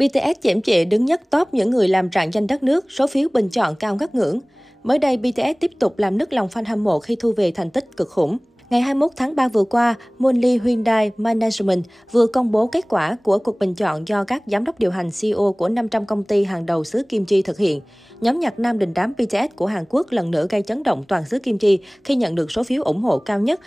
BTS chễm chệ đứng nhất top những người làm rạng danh đất nước, số phiếu bình chọn cao ngất ngưỡng. Mới đây, BTS tiếp tục làm nức lòng fan hâm mộ khi thu về thành tích cực khủng. Ngày 21 tháng 3 vừa qua, Monly Hyundai Management vừa công bố kết quả của cuộc bình chọn do các giám đốc điều hành CEO của 500 công ty hàng đầu xứ Kim Chi thực hiện. Nhóm nhạc nam đình đám BTS của Hàn Quốc lần nữa gây chấn động toàn xứ Kim Chi khi nhận được số phiếu ủng hộ cao nhất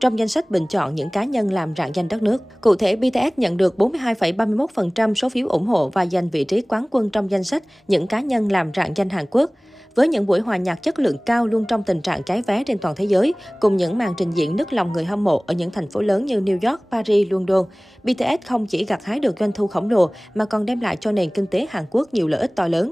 trong danh sách bình chọn những cá nhân làm rạng danh đất nước. Cụ thể, BTS nhận được 42,31% số phiếu ủng hộ và giành vị trí quán quân trong danh sách những cá nhân làm rạng danh Hàn Quốc. Với những buổi hòa nhạc chất lượng cao luôn trong tình trạng cháy vé trên toàn thế giới, cùng những màn trình diễn nức lòng người hâm mộ ở những thành phố lớn như New York, Paris, London, BTS không chỉ gặt hái được doanh thu khổng lồ mà còn đem lại cho nền kinh tế Hàn Quốc nhiều lợi ích to lớn.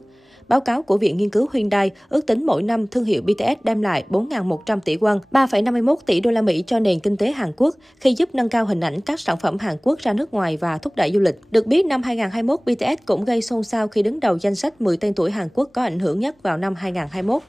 Báo cáo của Viện Nghiên cứu Hyundai ước tính mỗi năm thương hiệu BTS đem lại 4.100 tỷ won, 3,51 tỷ đô la Mỹ cho nền kinh tế Hàn Quốc khi giúp nâng cao hình ảnh các sản phẩm Hàn Quốc ra nước ngoài và thúc đẩy du lịch. Được biết, năm 2021, BTS cũng gây xôn xao khi đứng đầu danh sách 10 tên tuổi Hàn Quốc có ảnh hưởng nhất vào năm 2021.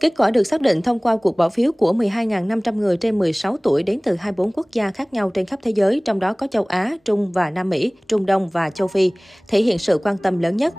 Kết quả được xác định thông qua cuộc bỏ phiếu của 12.500 người trên 16 tuổi đến từ 24 quốc gia khác nhau trên khắp thế giới, trong đó có châu Á, Trung và Nam Mỹ, Trung Đông và châu Phi, thể hiện sự quan tâm lớn nhất.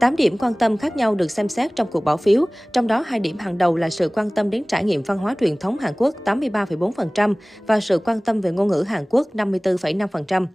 8 điểm quan tâm khác nhau được xem xét trong cuộc bỏ phiếu, trong đó hai điểm hàng đầu là sự quan tâm đến trải nghiệm văn hóa truyền thống Hàn Quốc 83,4% và sự quan tâm về ngôn ngữ Hàn Quốc 54,5%.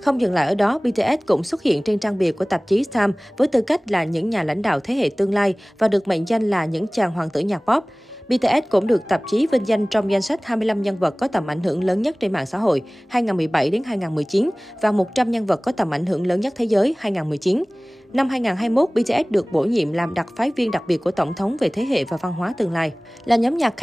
Không dừng lại ở đó, BTS cũng xuất hiện trên trang bìa của tạp chí Time với tư cách là những nhà lãnh đạo thế hệ tương lai và được mệnh danh là những chàng hoàng tử nhạc pop. BTS cũng được tạp chí vinh danh trong danh sách 25 nhân vật có tầm ảnh hưởng lớn nhất trên mạng xã hội 2017 đến 2019 và 100 nhân vật có tầm ảnh hưởng lớn nhất thế giới 2019. Năm 2021, BTS được bổ nhiệm làm đặc phái viên đặc biệt của Tổng thống về thế hệ và văn hóa tương lai. Là nhóm nhạc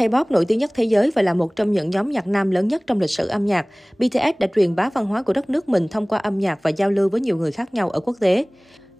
K-pop nổi tiếng nhất thế giới và là một trong những nhóm nhạc nam lớn nhất trong lịch sử âm nhạc, BTS đã truyền bá văn hóa của đất nước mình thông qua âm nhạc và giao lưu với nhiều người khác nhau ở quốc tế.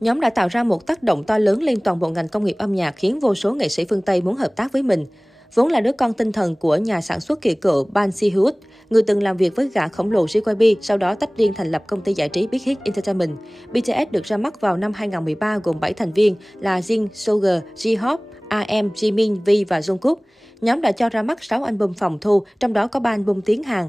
Nhóm đã tạo ra một tác động to lớn lên toàn bộ ngành công nghiệp âm nhạc khiến vô số nghệ sĩ phương Tây muốn hợp tác với mình vốn là đứa con tinh thần của nhà sản xuất kỳ cựu Ban Si-hyuk, người từng làm việc với gã khổng lồ JYP, sau đó tách riêng thành lập công ty giải trí Big Hit Entertainment. BTS được ra mắt vào năm 2013 gồm 7 thành viên là Jin, Sugar, J-Hope, RM, Jimin, V và Jungkook. Nhóm đã cho ra mắt 6 album phòng thu, trong đó có 3 album tiếng Hàn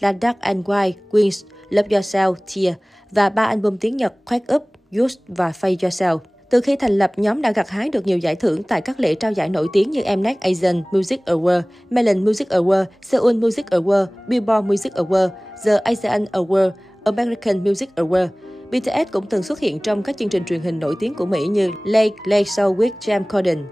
là Dark and White, Queens, Love Yourself, Tear và 3 album tiếng Nhật Quake Up, Use và Fade Yourself. Từ khi thành lập, nhóm đã gặt hái được nhiều giải thưởng tại các lễ trao giải nổi tiếng như Mnet Asian Music Award, Melon Music Award, Seoul Music Award, Billboard Music Award, The Asian Award, American Music Award. BTS cũng từng xuất hiện trong các chương trình truyền hình nổi tiếng của Mỹ như Late Late Show with James Corden,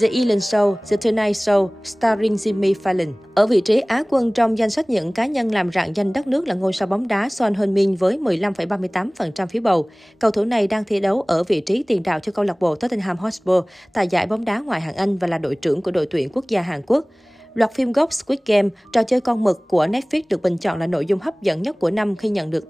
The Ellen Show, The Tonight Show, starring Jimmy Fallon. Ở vị trí Á quân trong danh sách những cá nhân làm rạng danh đất nước là ngôi sao bóng đá Son Heung-min với 15,38% phiếu bầu. Cầu thủ này đang thi đấu ở vị trí tiền đạo cho câu lạc bộ Tottenham Hotspur tại giải bóng đá ngoại hạng Anh và là đội trưởng của đội tuyển quốc gia Hàn Quốc. Loạt phim gốc Squid Game, trò chơi con mực của Netflix được bình chọn là nội dung hấp dẫn nhất của năm khi nhận được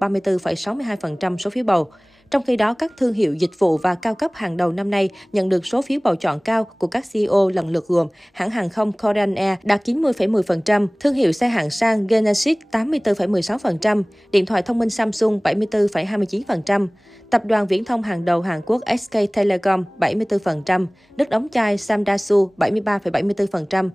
34,62% số phiếu bầu. Trong khi đó, các thương hiệu dịch vụ và cao cấp hàng đầu năm nay nhận được số phiếu bầu chọn cao của các CEO lần lượt gồm hãng hàng không Korean Air đạt 90,10%, thương hiệu xe hạng sang Genesis 84,16%, điện thoại thông minh Samsung 74,29%, tập đoàn viễn thông hàng đầu Hàn Quốc SK Telecom 74%, nước đóng chai Samdasu 73,74%,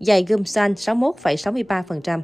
giày Gumsan 61,63%.